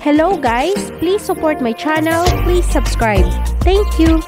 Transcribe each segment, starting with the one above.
Hello guys, please support my channel, please subscribe. Thank you.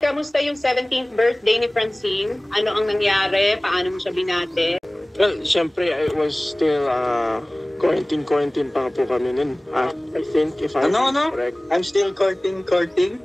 Kamusta yung 17th birthday ni Francine? Ano ang nangyari? Paano mo siya binate? Well, syempre, I was still uh, quarantine, quarantine pa po kami nun. Uh, I think, if I'm Ano, ano? correct. I'm still courting, courting.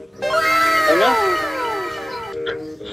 Ano?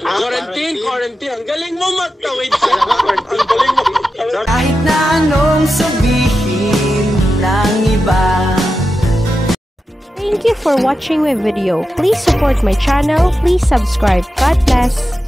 Quarantine, quarantine. Ang galing mo magtawid sa quarantine. Ang galing mo. Kahit na anong sabihin ng iba Thank you for watching my video. Please support my channel, please subscribe. God bless.